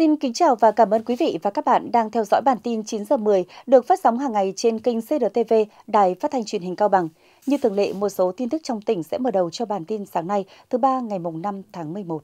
Xin kính chào và cảm ơn quý vị và các bạn đang theo dõi bản tin 9 giờ 10 được phát sóng hàng ngày trên kênh CRTV, Đài Phát thanh Truyền hình Cao Bằng. Như thường lệ, một số tin tức trong tỉnh sẽ mở đầu cho bản tin sáng nay, thứ ba ngày mùng 5 tháng 11.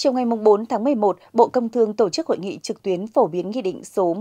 Chiều ngày 4 tháng 11, Bộ Công Thương tổ chức hội nghị trực tuyến phổ biến Nghị định số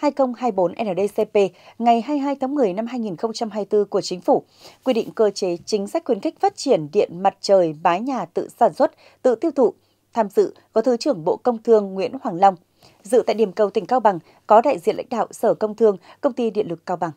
135-2024 NDCP ngày 22 tháng 10 năm 2024 của Chính phủ, quy định cơ chế chính sách khuyến khích phát triển điện mặt trời mái nhà tự sản xuất, tự tiêu thụ. Tham dự có Thứ trưởng Bộ Công Thương Nguyễn Hoàng Long. Dự tại điểm cầu tỉnh Cao Bằng có đại diện lãnh đạo Sở Công Thương, Công ty Điện lực Cao Bằng.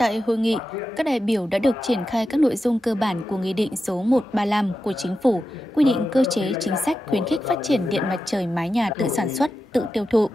Tại hội nghị, các đại biểu đã được triển khai các nội dung cơ bản của Nghị định số 135 của Chính phủ, quy định cơ chế chính sách khuyến khích phát triển điện mặt trời mái nhà tự sản xuất, tự tiêu thụ.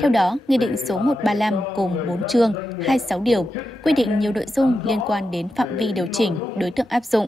Theo đó, Nghị định số 135 gồm 4 chương, 26 điều, quy định nhiều nội dung liên quan đến phạm vi điều chỉnh, đối tượng áp dụng,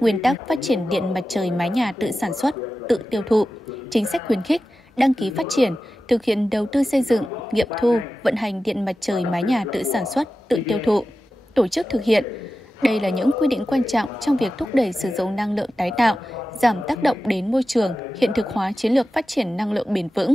nguyên tắc phát triển điện mặt trời mái nhà tự sản xuất, tự tiêu thụ, chính sách khuyến khích, đăng ký phát triển, thực hiện đầu tư xây dựng, nghiệm thu, vận hành điện mặt trời mái nhà tự sản xuất, tự tiêu thụ tổ chức thực hiện. Đây là những quy định quan trọng trong việc thúc đẩy sử dụng năng lượng tái tạo, giảm tác động đến môi trường, hiện thực hóa chiến lược phát triển năng lượng bền vững,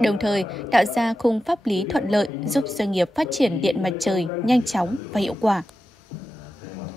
đồng thời tạo ra khung pháp lý thuận lợi giúp doanh nghiệp phát triển điện mặt trời nhanh chóng và hiệu quả.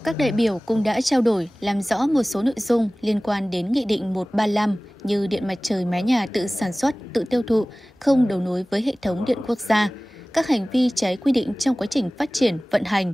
Các đại biểu cũng đã trao đổi làm rõ một số nội dung liên quan đến Nghị định 135 như điện mặt trời mái nhà tự sản xuất, tự tiêu thụ, không đầu nối với hệ thống điện quốc gia, các hành vi trái quy định trong quá trình phát triển, vận hành,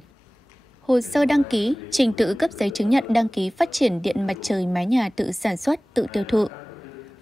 hồ sơ đăng ký, trình tự cấp giấy chứng nhận đăng ký phát triển điện mặt trời mái nhà tự sản xuất, tự tiêu thụ.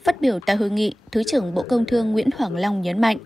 Phát biểu tại hội nghị, Thứ trưởng Bộ Công Thương Nguyễn Hoàng Long nhấn mạnh,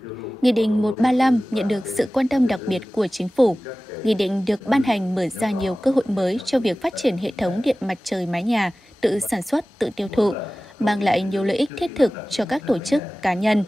Nghị định 135 nhận được sự quan tâm đặc biệt của chính phủ. Nghị định được ban hành mở ra nhiều cơ hội mới cho việc phát triển hệ thống điện mặt trời mái nhà tự sản xuất, tự tiêu thụ, mang lại nhiều lợi ích thiết thực cho các tổ chức, cá nhân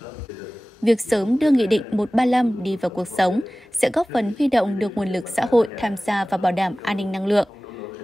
việc sớm đưa Nghị định 135 đi vào cuộc sống sẽ góp phần huy động được nguồn lực xã hội tham gia và bảo đảm an ninh năng lượng.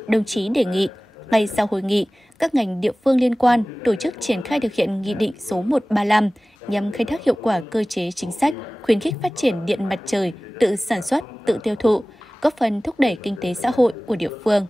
Đồng chí đề nghị, ngay sau hội nghị, các ngành địa phương liên quan tổ chức triển khai thực hiện Nghị định số 135 nhằm khai thác hiệu quả cơ chế chính sách, khuyến khích phát triển điện mặt trời, tự sản xuất, tự tiêu thụ, góp phần thúc đẩy kinh tế xã hội của địa phương.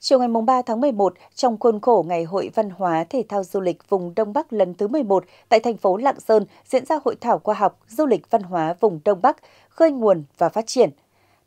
Chiều ngày 3 tháng 11, trong khuôn khổ Ngày hội Văn hóa Thể thao Du lịch vùng Đông Bắc lần thứ 11 tại thành phố Lạng Sơn diễn ra hội thảo khoa học du lịch văn hóa vùng Đông Bắc, khơi nguồn và phát triển.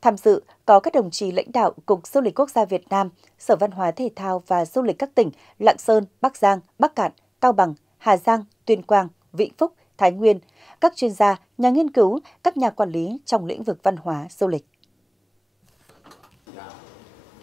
Tham dự có các đồng chí lãnh đạo Cục Du lịch Quốc gia Việt Nam, Sở Văn hóa Thể thao và Du lịch các tỉnh Lạng Sơn, Bắc Giang, Bắc Cạn, Cao Bằng, Hà Giang, Tuyên Quang, Vĩnh Phúc, Thái Nguyên, các chuyên gia, nhà nghiên cứu, các nhà quản lý trong lĩnh vực văn hóa du lịch.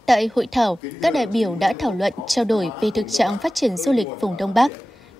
Tại hội thảo, các đại biểu đã thảo luận trao đổi về thực trạng phát triển du lịch vùng Đông Bắc.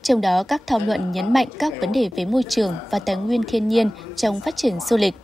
Trong đó, các thảo luận nhấn mạnh các vấn đề về môi trường và tài nguyên thiên nhiên trong phát triển du lịch,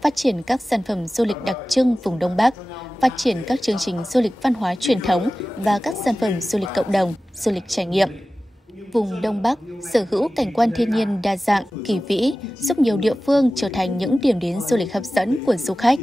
phát triển các sản phẩm du lịch đặc trưng vùng Đông Bắc, phát triển các chương trình du lịch văn hóa truyền thống và các sản phẩm du lịch cộng đồng, du lịch trải nghiệm. Vùng Đông Bắc sở hữu cảnh quan thiên nhiên đa dạng, kỳ vĩ, giúp nhiều địa phương trở thành những điểm đến du lịch hấp dẫn của du khách.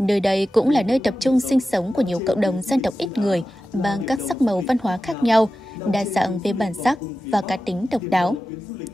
Nơi đây cũng là nơi tập trung sinh sống của nhiều cộng đồng dân tộc ít người mang các sắc màu văn hóa khác nhau, đa dạng về bản sắc và cá tính độc đáo.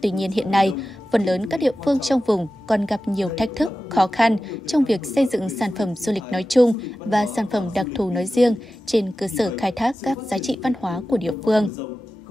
Tuy nhiên hiện nay, phần lớn các địa phương trong vùng còn gặp nhiều thách thức, khó khăn trong việc xây dựng sản phẩm du lịch nói chung và sản phẩm đặc thù nói riêng trên cơ sở khai thác các giá trị văn hóa của địa phương.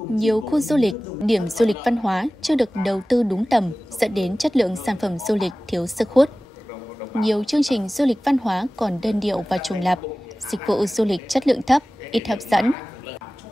Nhiều khu du lịch, điểm du lịch văn hóa chưa được đầu tư đúng tầm dẫn đến chất lượng sản phẩm du lịch thiếu sức hút nhiều chương trình du lịch văn hóa còn đơn điệu và trùng lặp, dịch vụ du lịch chất lượng thấp, ít hấp dẫn.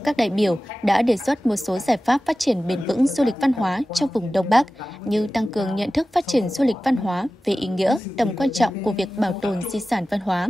Các đại biểu đã đề xuất một số giải pháp phát triển bền vững du lịch văn hóa trong vùng Đông Bắc như tăng cường nhận thức phát triển du lịch văn hóa về ý nghĩa, tầm quan trọng của việc bảo tồn di sản văn hóa,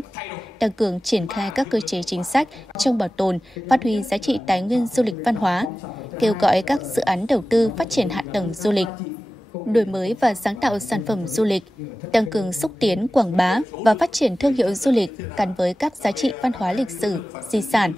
tăng cường triển khai các cơ chế chính sách trong bảo tồn, phát huy giá trị tài nguyên du lịch văn hóa, kêu gọi các dự án đầu tư phát triển hạ tầng du lịch, đổi mới và sáng tạo sản phẩm du lịch, tăng cường xúc tiến, quảng bá và phát triển thương hiệu du lịch gắn với các giá trị văn hóa lịch sử, di sản,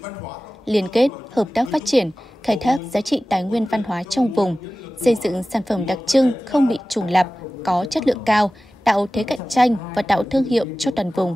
liên kết, hợp tác phát triển, khai thác giá trị tài nguyên văn hóa trong vùng, xây dựng sản phẩm đặc trưng không bị trùng lặp, có chất lượng cao, tạo thế cạnh tranh và tạo thương hiệu cho toàn vùng.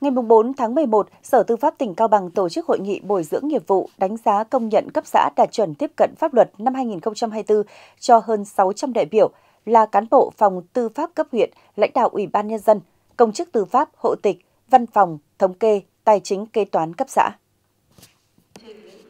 Ngày 4 tháng 11, Sở Tư pháp tỉnh Cao Bằng tổ chức hội nghị bồi dưỡng nghiệp vụ đánh giá công nhận cấp xã đạt chuẩn tiếp cận pháp luật năm 2024 cho hơn 600 đại biểu là cán bộ phòng tư pháp cấp huyện, lãnh đạo Ủy ban Nhân dân, công chức tư pháp, hộ tịch, văn phòng, thống kê, tài chính kế toán cấp xã.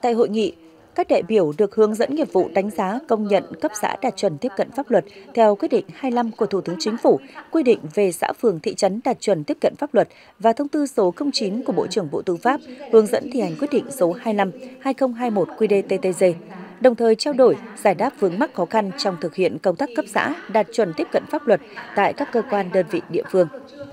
Tại hội nghị, các đại biểu được hướng dẫn nghiệp vụ đánh giá công nhận cấp xã đạt chuẩn tiếp cận pháp luật theo quyết định 25 của Thủ tướng Chính phủ, quy định về xã phường thị trấn đạt chuẩn tiếp cận pháp luật và thông tư số 09 của Bộ trưởng Bộ Tư pháp hướng dẫn thi hành quyết định số 25 2021 QĐ-TTG đồng thời trao đổi, giải đáp vướng mắc khó khăn trong thực hiện công tác cấp xã đạt chuẩn tiếp cận pháp luật tại các cơ quan đơn vị địa phương.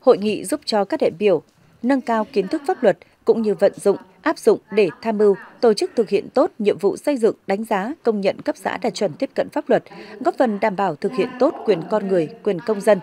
Hội nghị giúp cho các đại biểu nâng cao kiến thức pháp luật cũng như vận dụng, áp dụng để tham mưu, tổ chức thực hiện tốt nhiệm vụ xây dựng, đánh giá, công nhận cấp xã đạt chuẩn tiếp cận pháp luật, góp phần đảm bảo thực hiện tốt quyền con người, quyền công dân,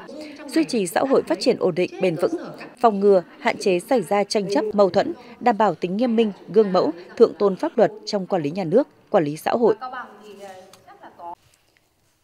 duy trì xã hội phát triển ổn định bền vững, phòng ngừa, hạn chế xảy ra tranh chấp mâu thuẫn, đảm bảo tính nghiêm minh, gương mẫu, thượng tôn pháp luật trong quản lý nhà nước, quản lý xã hội.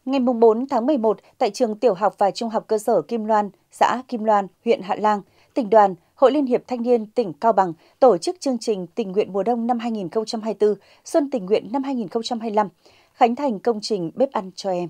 Ngày 4 tháng 11, tại trường tiểu học và trung học cơ sở Kim Loan, xã Kim Loan, huyện Hạ Lang, tỉnh đoàn, Hội Liên hiệp Thanh niên tỉnh Cao Bằng tổ chức chương trình tình nguyện mùa đông năm 2024, xuân tình nguyện năm 2025, khánh thành công trình bếp ăn cho em.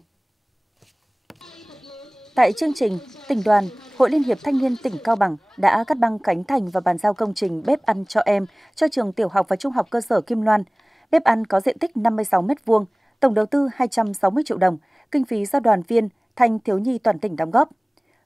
Tại chương trình, tỉnh đoàn, Hội Liên hiệp Thanh niên tỉnh Cao Bằng đã cắt băng khánh thành và bàn giao công trình bếp ăn cho em cho trường tiểu học và trung học cơ sở Kim Loan. Bếp ăn có diện tích 56 m2, tổng đầu tư 260 triệu đồng, kinh phí do đoàn viên, thanh thiếu nhi toàn tỉnh đóng góp.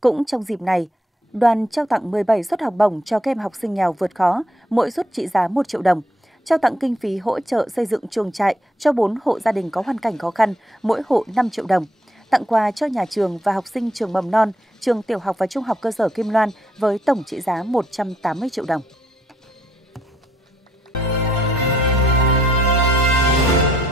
Cũng trong dịp này, đoàn trao tặng 17 suất học bổng cho các em học sinh nghèo vượt khó, mỗi suất trị giá 1 triệu đồng. Trao tặng kinh phí hỗ trợ xây dựng chuồng trại cho 4 hộ gia đình có hoàn cảnh khó khăn, mỗi hộ 5 triệu đồng. Tặng quà cho nhà trường và học sinh trường mầm non, trường tiểu học và trung học cơ sở Kim Loan với tổng trị giá 180 triệu đồng.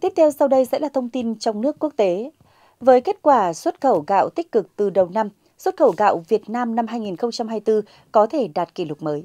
Tiếp theo sau đây sẽ là thông tin trong nước quốc tế. Với kết quả xuất khẩu gạo tích cực từ đầu năm, xuất khẩu gạo Việt Nam năm 2024 có thể đạt kỷ lục mới.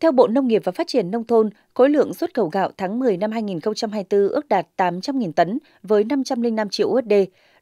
Theo Bộ Nông nghiệp và Phát triển Nông thôn, khối lượng xuất khẩu gạo tháng 10 năm 2024 ước đạt 800.000 tấn với 505 triệu USD,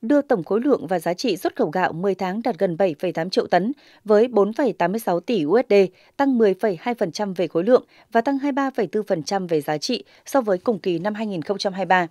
đưa tổng khối lượng và giá trị xuất khẩu gạo 10 tháng đạt gần 7,8 triệu tấn với 4,86 tỷ USD, tăng 10,2% về khối lượng và tăng 23,4% về giá trị so với cùng kỳ năm 2023.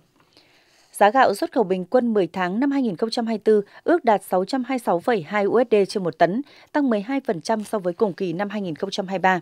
Giá gạo xuất khẩu bình quân 10 tháng năm 2024 ước đạt 626,2 USD trên một tấn, tăng 12% so với cùng kỳ năm 2023.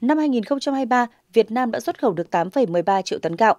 Năm 2023, Việt Nam đã xuất khẩu được 8,13 triệu tấn gạo.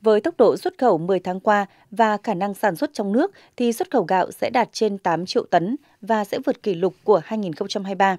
Với tốc độ xuất khẩu 10 tháng qua và khả năng sản xuất trong nước thì xuất khẩu gạo sẽ đạt trên 8 triệu tấn và sẽ vượt kỷ lục của 2023.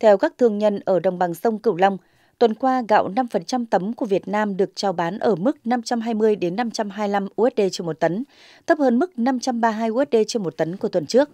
Theo các thương nhân ở đồng bằng sông Cửu Long, tuần qua gạo 5% tấm của Việt Nam được chào bán ở mức 520 đến 525 USD trên một tấn, thấp hơn mức 532 USD trên một tấn của tuần trước.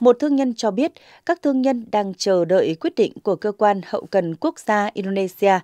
Một thương nhân cho biết các thương nhân đang chờ đợi quyết định của cơ quan hậu cần quốc gia Indonesia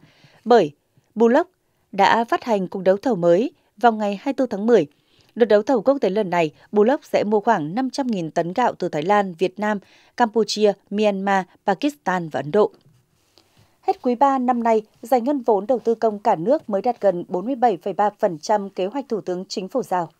bởi Bulog đã phát hành cuộc đấu thầu mới vào ngày 24 tháng 10. Đợt đấu thầu quốc tế lần này, Bulog sẽ mua khoảng 500.000 tấn gạo từ Thái Lan, Việt Nam, Campuchia, Myanmar, Pakistan và Ấn Độ. Hết quý 3 năm nay, giải ngân vốn đầu tư công cả nước mới đạt gần 47,3% kế hoạch Thủ tướng Chính phủ giao.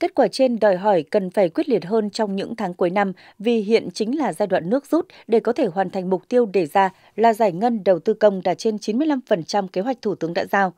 Kết quả trên đòi hỏi cần phải quyết liệt hơn trong những tháng cuối năm vì hiện chính là giai đoạn nước rút để có thể hoàn thành mục tiêu đề ra là giải ngân đầu tư công đạt trên 95% kế hoạch Thủ tướng đã giao.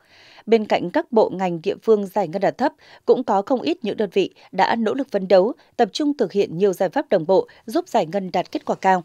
Bên cạnh các bộ ngành địa phương giải ngân đạt thấp, cũng có không ít những đơn vị đã nỗ lực phấn đấu, tập trung thực hiện nhiều giải pháp đồng bộ giúp giải ngân đạt kết quả cao.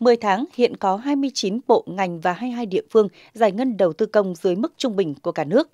10 tháng, hiện có 29 bộ ngành và 22 địa phương giải ngân đầu tư công dưới mức trung bình của cả nước.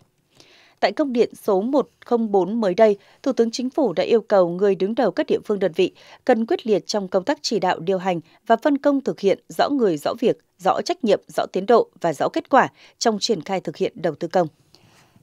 Tại công điện số 104 mới đây, Thủ tướng Chính phủ đã yêu cầu người đứng đầu các địa phương đơn vị cần quyết liệt trong công tác chỉ đạo điều hành và phân công thực hiện rõ người rõ việc, rõ trách nhiệm, rõ tiến độ và rõ kết quả trong triển khai thực hiện đầu tư công.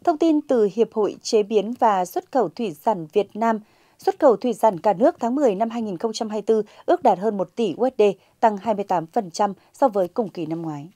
Thông tin từ Hiệp hội Chế biến và Xuất khẩu Thủy sản Việt Nam, xuất khẩu thủy sản cả nước tháng 10 năm 2024 ước đạt hơn 1 tỷ USD, tăng 28% so với cùng kỳ năm ngoái.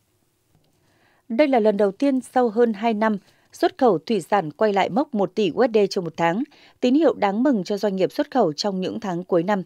Đây là lần đầu tiên sau hơn 2 năm, xuất khẩu thủy sản quay lại mốc 1 tỷ USD trong một tháng, tín hiệu đáng mừng cho doanh nghiệp xuất khẩu trong những tháng cuối năm.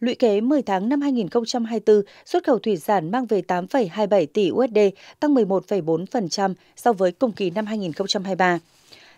Lũy kế 10 tháng năm 2024, xuất khẩu thủy sản mang về 8,27 tỷ USD, tăng 11,4% so với cùng kỳ năm 2023.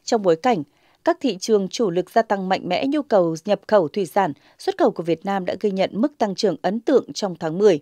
Trong bối cảnh, các thị trường chủ lực gia tăng mạnh mẽ nhu cầu nhập khẩu thủy sản, xuất khẩu của Việt Nam đã ghi nhận mức tăng trưởng ấn tượng trong tháng 10.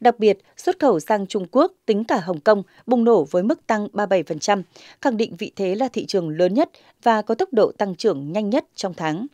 Đặc biệt, xuất khẩu sang Trung Quốc, tính cả Hồng Kông, bùng nổ với mức tăng 37%, khẳng định vị thế là thị trường lớn nhất và có tốc độ tăng trưởng nhanh nhất trong tháng.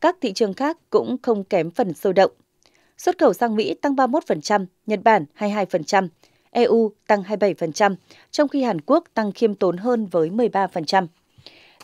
Các thị trường khác cũng không kém phần sôi động. Xuất khẩu sang Mỹ tăng 31%, Nhật Bản 22%, EU tăng 27%, trong khi Hàn Quốc tăng khiêm tốn hơn với 13%.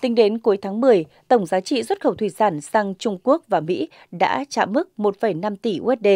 Tính đến cuối tháng 10, tổng giá trị xuất khẩu thủy sản sang Trung Quốc và Mỹ đã chạm mức 1,5 tỷ USD.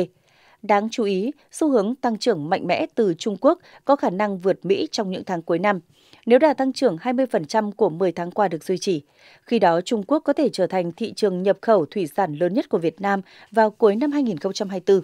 Đáng chú ý, xu hướng tăng trưởng mạnh mẽ từ Trung Quốc có khả năng vượt Mỹ trong những tháng cuối năm, nếu đà tăng trưởng 20% của 10 tháng qua được duy trì. Khi đó, Trung Quốc có thể trở thành thị trường nhập khẩu thủy sản lớn nhất của Việt Nam vào cuối năm 2024.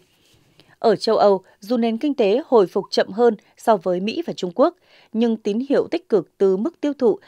Ở châu Âu, dù nền kinh tế hồi phục chậm hơn so với Mỹ và Trung Quốc, nhưng tín hiệu tích cực từ mức tiêu thụ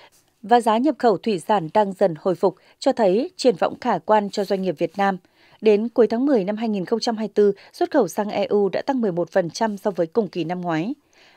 và giá nhập khẩu thủy sản đang dần hồi phục cho thấy triển vọng khả quan cho doanh nghiệp Việt Nam. Đến cuối tháng 10 năm 2024, xuất khẩu sang EU đã tăng 11% so với cùng kỳ năm ngoái.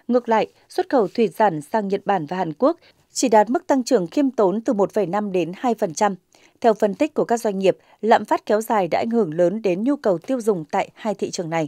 Ngược lại, xuất khẩu thủy sản sang Nhật Bản và Hàn Quốc chỉ đạt mức tăng trưởng khiêm tốn từ 1,5 đến 2%. Theo phân tích của các doanh nghiệp, lạm phát kéo dài đã ảnh hưởng lớn đến nhu cầu tiêu dùng tại hai thị trường này.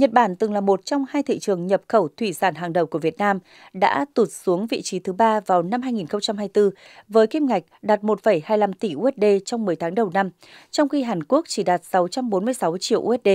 Nhật Bản từng là một trong hai thị trường nhập khẩu thủy sản hàng đầu của Việt Nam, đã tụt xuống vị trí thứ ba vào năm 2024 với kim ngạch đạt 1,25 tỷ USD trong 10 tháng đầu năm, trong khi Hàn Quốc chỉ đạt 646 triệu USD.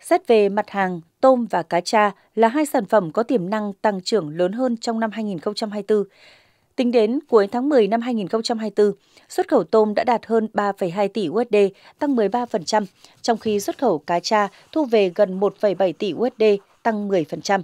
Xét về mặt hàng, tôm và cá tra là hai sản phẩm có tiềm năng tăng trưởng lớn hơn trong năm 2024. Tính đến cuối tháng 10 năm 2024, xuất khẩu tôm đã đạt hơn 3,2 tỷ USD, tăng 13%, trong khi xuất khẩu cá tra thu về gần 1,7 tỷ USD, tăng 10%.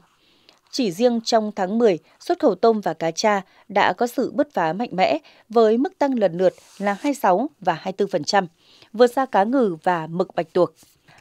Chỉ riêng trong tháng 10, xuất khẩu tôm và cá tra đã có sự bứt phá mạnh mẽ với mức tăng lần lượt là 26 và 24%, vượt xa cá ngừ và mực bạch tuộc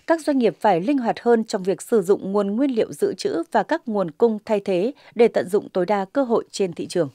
các doanh nghiệp phải linh hoạt hơn trong việc sử dụng nguồn nguyên liệu dự trữ và các nguồn cung thay thế để tận dụng tối đa cơ hội trên thị trường.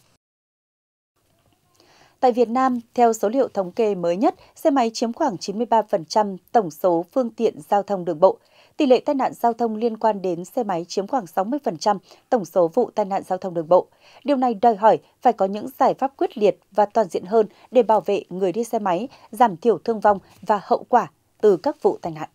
Tại Việt Nam, theo số liệu thống kê mới nhất, xe máy chiếm khoảng 93% tổng số phương tiện giao thông đường bộ. Tỷ lệ tai nạn giao thông liên quan đến xe máy chiếm khoảng 60% tổng số vụ tai nạn giao thông đường bộ. Điều này đòi hỏi phải có những giải pháp quyết liệt và toàn diện hơn để bảo vệ người đi xe máy, giảm thiểu thương vong và hậu quả từ các vụ tai nạn.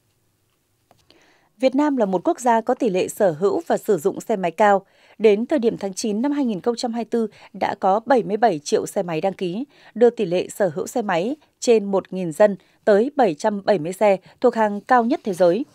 Việt Nam là một quốc gia có tỷ lệ sở hữu và sử dụng xe máy cao. Đến thời điểm tháng 9 năm 2024 đã có 77 triệu xe máy đăng ký, đưa tỷ lệ sở hữu xe máy trên 1.000 dân tới 770 xe thuộc hàng cao nhất thế giới.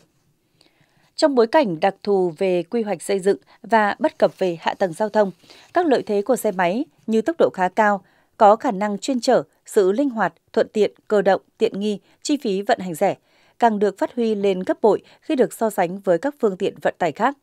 Trong bối cảnh đặc thù về quy hoạch xây dựng và bất cập về hạ tầng giao thông, các lợi thế của xe máy như tốc độ khá cao, có khả năng chuyên trở, sự linh hoạt, thuận tiện, cơ động, tiện nghi, chi phí vận hành rẻ – càng được phát huy lên gấp bội khi được so sánh với các phương tiện vận tải khác.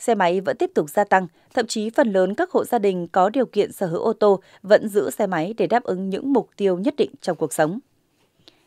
Xe máy vẫn tiếp tục gia tăng, thậm chí phần lớn các hộ gia đình có điều kiện sở hữu ô tô vẫn giữ xe máy để đáp ứng những mục tiêu nhất định trong cuộc sống.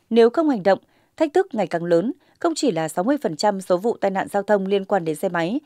Nếu không hành động, thách thức ngày càng lớn, không chỉ là 60% số vụ tai nạn giao thông liên quan đến xe máy,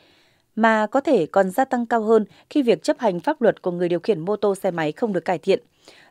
mà có thể còn gia tăng cao hơn khi việc chấp hành pháp luật của người điều khiển mô tô xe máy không được cải thiện.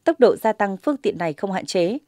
Tốc độ gia tăng phương tiện này không hạn chế,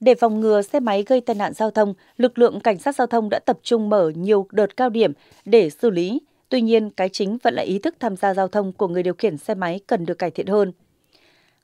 để phòng ngừa xe máy gây tai nạn giao thông, lực lượng cảnh sát giao thông đã tập trung mở nhiều đợt cao điểm để xử lý. Tuy nhiên, cái chính vẫn là ý thức tham gia giao thông của người điều khiển xe máy cần được cải thiện hơn.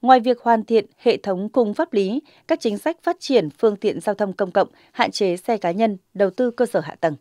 Ngoài việc hoàn thiện hệ thống cung pháp lý, các chính sách phát triển phương tiện giao thông công cộng, hạn chế xe cá nhân, đầu tư cơ sở hạ tầng.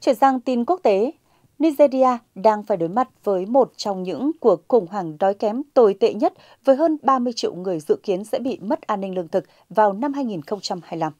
Chuyển sang tin quốc tế, Nigeria đang phải đối mặt với một trong những cuộc khủng hoảng đói kém tồi tệ nhất với hơn 30 triệu người dự kiến sẽ bị mất an ninh lương thực vào năm 2025.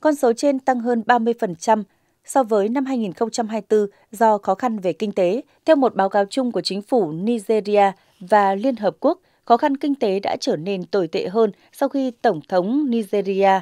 Con số trên tăng hơn 30% so với năm 2024 do khó khăn về kinh tế. Theo một báo cáo chung của chính phủ Nigeria và Liên Hợp Quốc, khó khăn kinh tế đã trở nên tồi tệ hơn sau khi Tổng thống Nigeria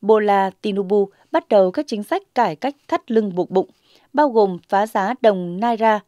Bola Tinubu bắt đầu các chính sách cải cách thắt lưng buộc bụng – bao gồm phá giá đồng Naira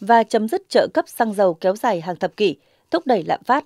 và chấm dứt trợ cấp xăng dầu kéo dài hàng thập kỷ, thúc đẩy lạm phát.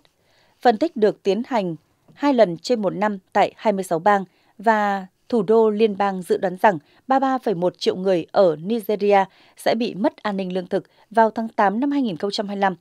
Phân tích được tiến hành hai lần trên một năm tại 26 bang và thủ đô liên bang dự đoán rằng 33,1 triệu người ở Nigeria sẽ bị mất an ninh lương thực vào tháng 8 năm 2025.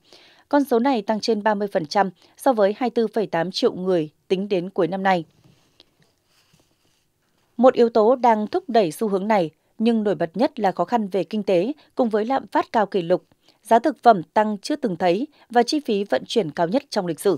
Con số này tăng trên 30% so với 24,8 triệu người tính đến cuối năm nay. Một yếu tố đang thúc đẩy xu hướng này nhưng nổi bật nhất là khó khăn về kinh tế cùng với lạm phát cao kỷ lục, giá thực phẩm tăng chưa từng thấy và chi phí vận chuyển cao nhất trong lịch sử.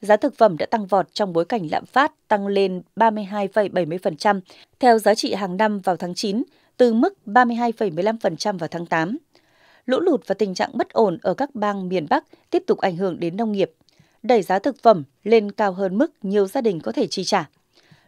Giá thực phẩm đã tăng vọt trong bối cảnh lạm phát tăng lên 32,70% theo giá trị hàng năm vào tháng 9, từ mức 32,15% vào tháng 8. Lũ lụt và tình trạng bất ổn ở các bang miền Bắc tiếp tục ảnh hưởng đến nông nghiệp, đẩy giá thực phẩm lên cao hơn mức nhiều gia đình có thể chi trả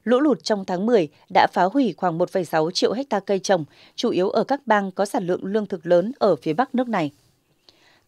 lũ lụt trong tháng 10 đã phá hủy khoảng 1,6 triệu hecta cây trồng, chủ yếu ở các bang có sản lượng lương thực lớn ở phía bắc nước này.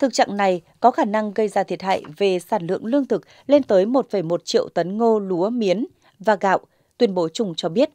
Thực trạng này có khả năng gây ra thiệt hại về sản lượng lương thực lên tới 1,1 triệu tấn ngô, lúa, miến và gạo, tuyên bố chung cho biết.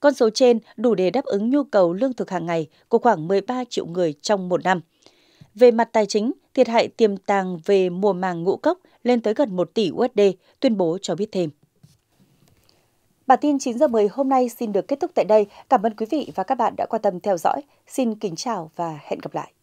Con số trên đủ để đáp ứng nhu cầu lương thực hàng ngày của khoảng 13 triệu người trong một năm. Về mặt tài chính, thiệt hại tiềm tàng về mùa màng ngũ cốc lên tới gần 1 tỷ USD, tuyên bố cho biết thêm. Bản tin 9 giờ 10 hôm nay xin được kết thúc tại đây. Cảm ơn quý vị và các bạn đã quan tâm theo dõi. Xin kính chào và hẹn gặp lại.